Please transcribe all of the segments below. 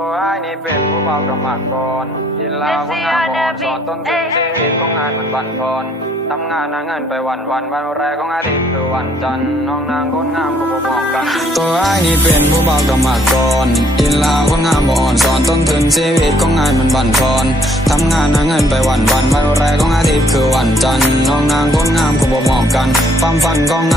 ตัวไอ้ายนี่เป็นผู้เบากรรมกรกินลาวของงานบอนสอนต้นทุนชีวิตของงานมันบั่นทอน ทำงานหาเงินไปวันวันวันแรกของอาทิตย์คือวันจันทร์น้องนางคนงามก็บ่มองกัน ตัวไอ้นี่เป็นผู้เบากรรมกรกินลาวคนงามบ่อ่อนสอนต้นทุนชีวิตของงานมันบั่นทอนทำงานหาเงินไปวันวันวันแรกของอาทิตย์คือวันจันทร์น้องนางคนงามก็บ่มองกัน ความฝันของน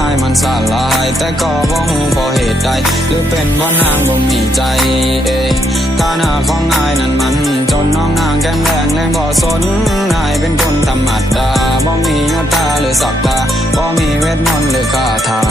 ายมันสลาย แต่ก็บ่ฮู้เพราะเหตุใดหรือเป็นเพราะนางบ่มีใจเอ้ฐานะของนายนั้นมันจ นน้องนางแก้มแรงแรงบ่สนนายเป็นคนธรรมดาบ่มียศตาหรือศักดาบ่มีเวทมนต์หรือคาถา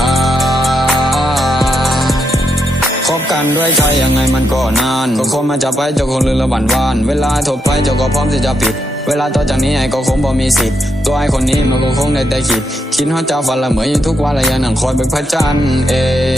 คบกันด้วยใจยังไงมันก็นานก็คงมาจะไปเจ้าคงลืมละวันวาน เวลาถบไปเจ้าก็พร้อมที่จะปิด เวลาต่อจากนี้ไอ้ก็คงบ่มีสิทธิ์ ตัวไอ้คนนี้มันก็คงได้แต่คิด คิดว่าเจ้าฝันละเหมือนอยู่ทุกวันละยังนั่งคอยเบิกพระจันทร์เอ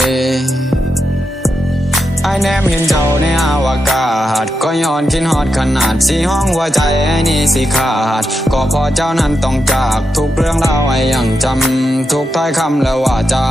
ไอ้ แนมเห็นเจ้าในอวกาศก็ย้อนคิดฮอดขนาดสีห้องหัวใจไอ้นี่สิขาด ก็พอเจ้านั้นต้องจาก ทุกเรื่องราวไอ้ยังจำ ทุกถ้อยคำและว่าจา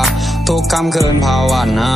ทุกคำคืนภาวนา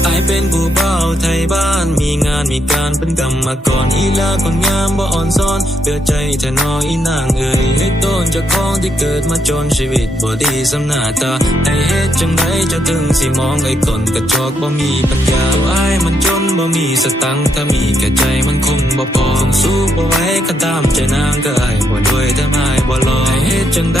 ไอเป็นผู้เบา ไทยบ้านมีงานมีการเป็นกรรมกรอีลาคนงามบ่อ่อนซ้อนเดือใจแทนออีนางเอ่ยให้ต้นจากของที่เกิดมาจนชีวิตบ่ดีสำหน้าตาไอเฮ็ดจังไดจะถึงสิมองไอ้คนกระจอกบ่มีปัญญาตัวไอ้ายมันจนบ่มีสตังค์ถ้ามีแค่ใจมันคงบ่พอคงสู้บ่ไหวก็ตามใจนางก็ไอ้ายบ่รวยแต่ไม่บ่รอไอเฮ็ดจังได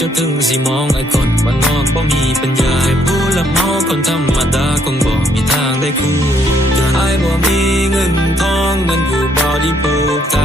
จะถึงสิมองไอ้คนบ้านนอกบ่มีปัญญาให้ผู้รับเมาคนธรรมดาคงบ่มีทางได้คู่ายบ่มีเงินทองเงินผู้บ่าวที่ปลูกใจ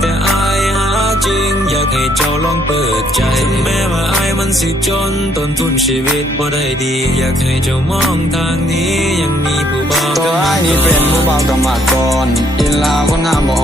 แต่อายหาจริง อยากให้เจ้าลองเปิดใจถึงแม้ว่าไอ้ายมันสิจนต้นทุนชีวิตบ่ได้ดี อยากให้เจ้ามองทางนี้ยังมีผู้บ่าวตัวไอ้นี่เป็นผู้บ่าวกรรมกรอินลาวคนงามบ่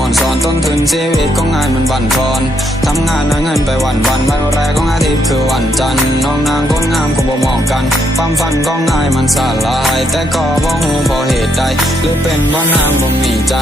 ชีวิตของงานมันบั่นทอนทำงานหาเงินไปวันวันวันแรกของอาทิตย์คือวันจันทร์น้องนางคนงามก็บ่มองกัน ความฝันของนายมันสลาย แต่ก็บ่ฮู้เพราะเหตุใด หรือเป็นเพราะนางบ่มีใจ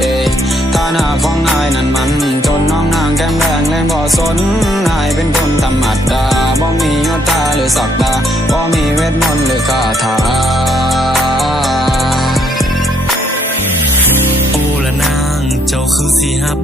เอ้ยฐานะของนายนั้นมัน จนน้องนางแก้มแดงแรงบ่สนนายเป็นคนธรรมดาบ่มียศตาหรือศักดาบ่มีเวทมนต์หรือคาถา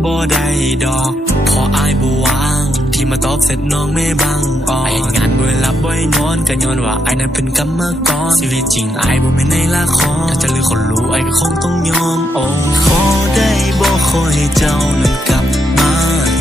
บบ่ได้ดอก พออายบ่วาง ที่มาตอบเสร็จน้องไม่บังอ่อนไองานบ่หลับบ่นอนก็ย้อนว่าไอ้นั้นเป็นกรรมกรชีวิตจริงไอ้บ่แม่นในละครถ้าจะลือคนรู้ไอ้ก็คงต้องยอมโอ้ขอได้บ่ขอให้เจ้านั้นกลับมา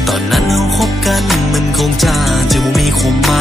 ตอนนั้นเราคบกันมันคงจะจะบ่มีความหมาย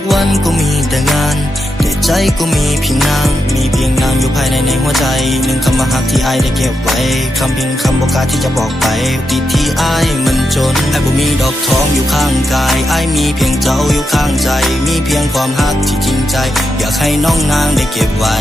กวันก็มีแต่งานแต่ใจก็มีเพียงนาง มีเพียงนางอยู่ภายในในหัวใจ หนึ่งคำว่าหักที่ไอได้เก็บไว้คำเพียงคำบอกกาที่จะบอกไปติดที่ไอมันจนไอบ่มีดอกทองอยู่ข้างกาย ไอมีเพียงเจ้าอยู่ข้างใจ มีเพียงความหักที่จริงใจ อยากให้น้องนางได้เก็บไว้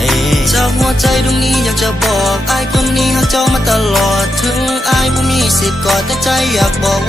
จากหัวใจตรงนี้อยากจะบอกไอคนนี้หักเจ้ามาตลอด ถึงไอบ่มีสิทธิ์กอดแต่ใจอยากบอก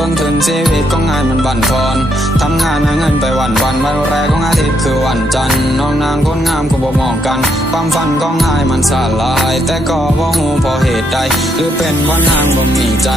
ต้นทุนชีวิตของงานมันบั่นทอนทำงานหาเงินไปวันวันวันแรกของอาทิตย์คือวันจันทร์น้องนางคนงามก็บ่มองกัน ความฝันของนายมันสลาย แต่ก็บ่ฮู้เพราะเหตุใด หรือเป็นเพราะนางบ่มีใจ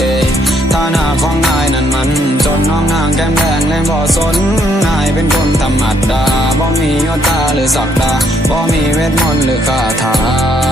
เอ้ยฐานะของนายนั้นมัน จนน้องนางแก้มแดงเลยบ่สนนายเป็นคนธรรมดาบ่มียศตาหรือศักดาบ่มีเวทมนต์หรือคาถา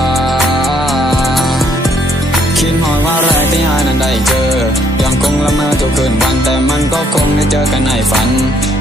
คืนวันแต่มันก็คงได้เจอกันในฝัน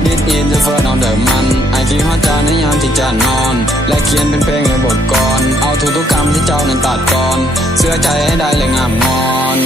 ดิดอินจะเฟิร์นเอาเดิมมันไอคิดฮอดจาในยามที่จะนอน และเขียนเป็นเพลงในบทกรเอาทุกๆคำที่เจ้านั้นตัดกรอนเสื้อใจให้ได้เลยงามงอน